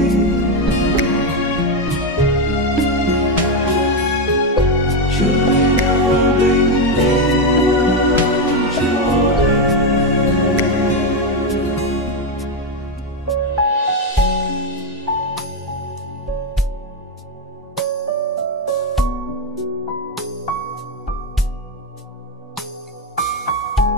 Christ.